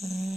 Mm-hmm.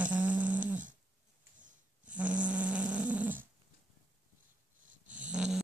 Mm-hmm.